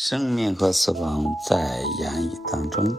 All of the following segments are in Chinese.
生命和死亡在言语当中，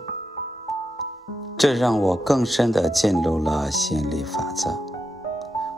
这让我更深的进入了心理法则。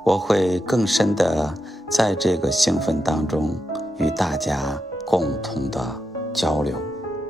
我会更深的在这个兴奋当中与大家共同的交流，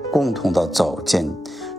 共同的走进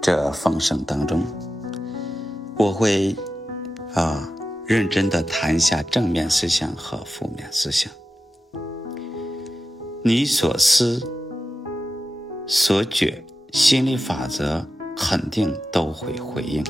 这丰盛当中。我会啊认真的谈一下正面思想和负面思想。你所思。所觉心理法则肯定都会回应。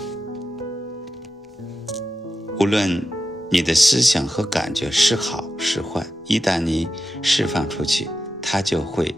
无论你的思想和感觉是好是坏，一旦你释放出去，它就会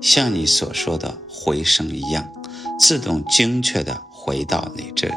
像你所说的回声一样，自动精确的回到你这里。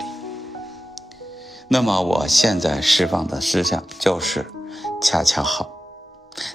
那么我现在释放的思想就是恰恰好。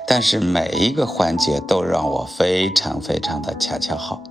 但是每一个环节都让我非常非常的恰恰好，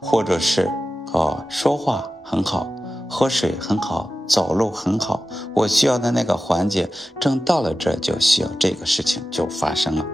或者是哦说话很好，喝水很好，走路很好。我需要的那个环节正到了这就需要这个事情就发生了。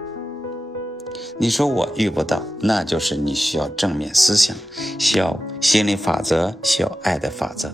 你说我遇不到，那就是你需要正面思想，需要心理法则，需要爱的法则。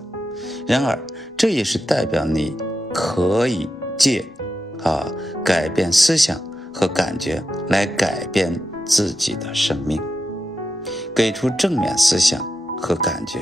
然而这也是代表你可以借啊改变思想。和感觉来改变自己的生命，给出正面思想和感觉，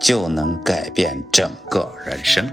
就能改变整个人生。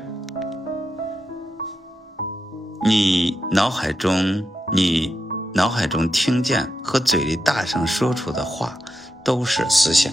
你脑海中，你脑海中听见和嘴里大声说出的话，都是思想。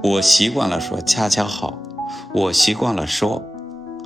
我习惯了说恰恰好，我习惯了说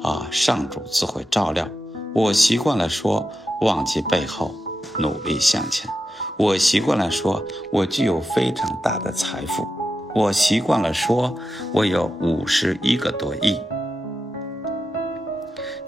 啊上主自会照料，我习惯了说。忘记背后，努力向前。我习惯了说，我具有非常大的财富。我习惯了说，我有五十一个多亿。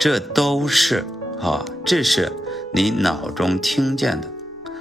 这都是啊，这是你脑中听见的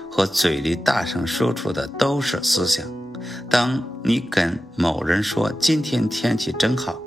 和嘴里大声说出的都是思想。当你跟某人说今天天气真好，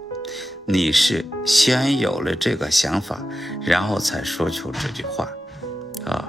你是先有了这个想法，然后才说出这句话。啊，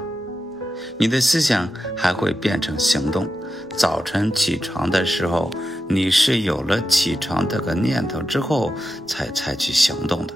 你的思想还会变成行动。早晨起床的时候，你是有了起床这个念头之后才采取行动的。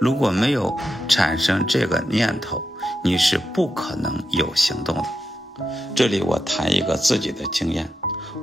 如果没有产生这个念头，你是不可能有行动的。这里我谈一个自己的经验：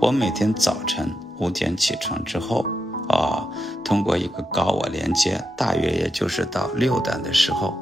我每天早晨五点起床之后，啊，通过一个高我连接，大约也就是到六点的时候。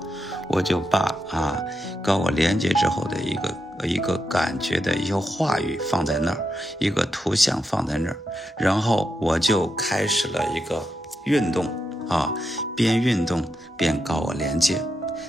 我就把啊，高我连接之后的一个一个感觉的一些话语放在那儿，一个图像放在那儿，然后我就开始了一个运动啊，边运动边高我连接。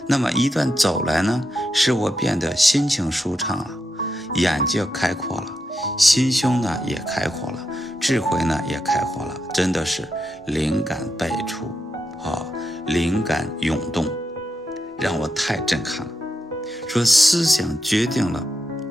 那么一段走来呢，使我变得心情舒畅了，眼界开阔了，心胸呢也开阔了，智慧呢也开花了，真的是灵感百出啊，灵感涌动。让我太震撼了。说思想决定了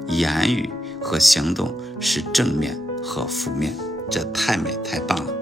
言语和行动是正面和负面，这太美太棒了。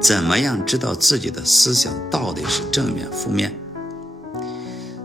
怎么样知道自己的思想到底是正面负面？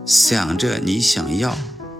想着你想要、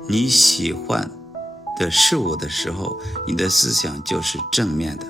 你喜欢的事物的时候，你的思想就是正面的；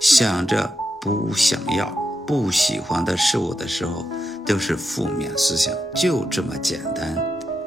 想着不想要、不喜欢的事物的时候，都是负面思想，就这么简单，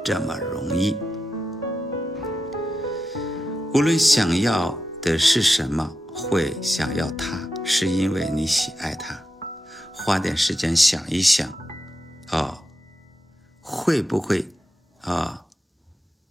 这么容易。无论想要的是什么，会想要它，是因为你喜爱它。花点时间想一想，啊，会不会啊，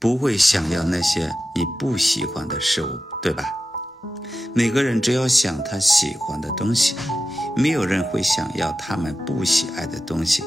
不会想要那些你不喜欢的事物，对吧？每个人只要想他喜欢的东西。没有人会想要他们不喜爱的东西。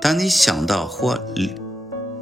当你想到或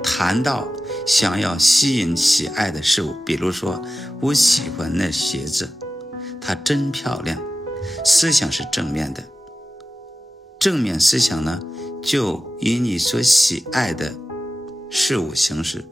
谈到想要吸引喜爱的事物，比如说我喜欢那鞋子，它真漂亮，思想是正面的。正面思想呢，就以你所喜爱的事物形式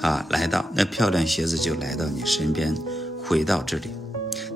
啊来到，那漂亮鞋子就来到你身边，回到这里。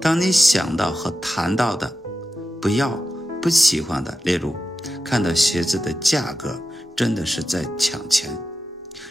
当你想到和谈到的不要不喜欢的，例如看到鞋子的价格真的是在抢钱，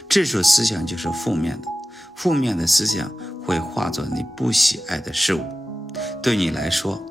这种思想就是负面的。负面的思想会化作你不喜爱的事物，对你来说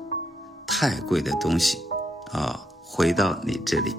太贵的东西啊，回到你这里。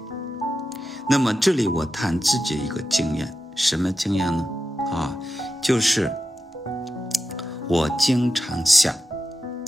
那么这里我谈自己一个经验，什么经验呢？啊，就是我经常想，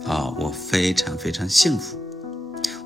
啊，我非常非常幸福，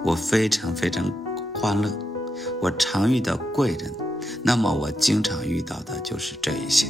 我非常非常欢乐，我常遇到贵人，那么我经常遇到的就是这一些。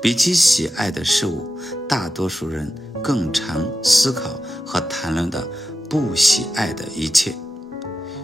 比起喜爱的事物，大多数人更常思考和谈论的不喜爱的一切，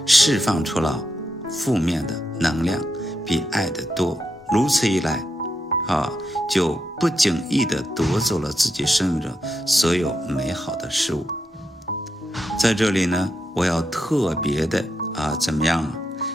释放出了负面的能量，比爱的多。如此一来，啊，就不经意地夺走了自己生命中所有美好的事物。在这里呢，我要特别的啊，怎么样，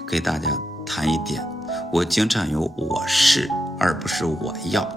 给大家谈一点，我经常有我是，而不是我要。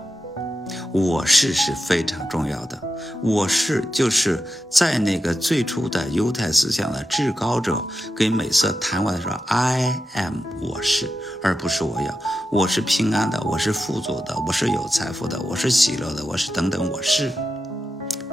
我是是非常重要的。我是就是在那个最初的犹太思想的至高者跟美色谈话的时候，I am 我是，而不是我要。我是平安的，我是富足的，我是有财富的，我是喜乐的，我是等等，我是，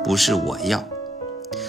不是我要。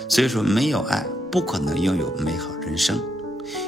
所以说，没有爱，不可能拥有美好人生。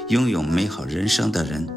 拥有美好人生的人，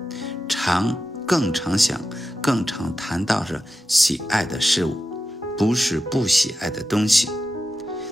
常更常想，更常谈到是喜爱的事物。不是不喜爱的东西，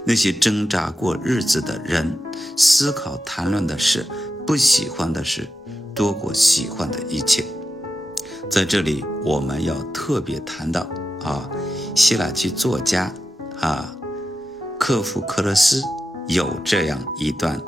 那些挣扎过日子的人，思考谈论的是不喜欢的事，多过喜欢的一切。在这里，我们要特别谈到啊，希腊籍作家啊，克夫克勒斯有这样一段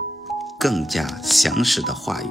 更加详实的话语：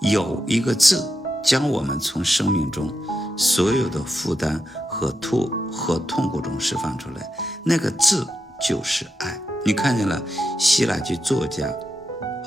有一个字，将我们从生命中所有的负担。和痛和痛苦中释放出来，那个字就是爱。你看见了希腊剧作家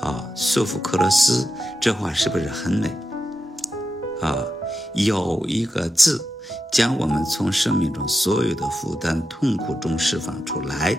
啊，索福克勒斯这话是不是很美啊？有一个字将我们从生命中所有的负担、痛苦中释放出来，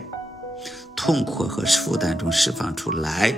痛苦和负担中释放出来，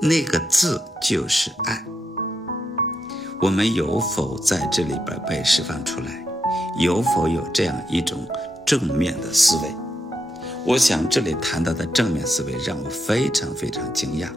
那个字就是爱。我们有否在这里边被释放出来？有否有这样一种正面的思维？我想这里谈到的正面思维让我非常非常惊讶。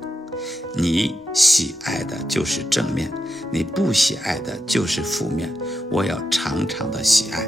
你喜爱的就是正面，你不喜爱的就是负面。我要常常的喜爱。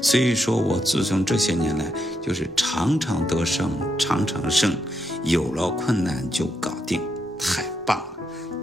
所以说我自从这些年来就是常常得胜，常常胜，有了困难就搞定，太棒了，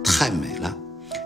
太美了，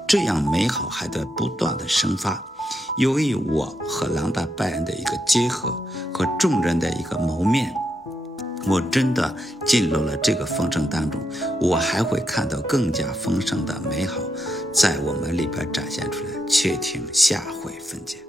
这样美好还在不断的生发。由于我和朗达拜恩的一个结合，和众人的一个谋面，我真的进入了这个丰盛当中。我还会看到更加丰盛的美好，在我们里边展现出来。且听下回分解。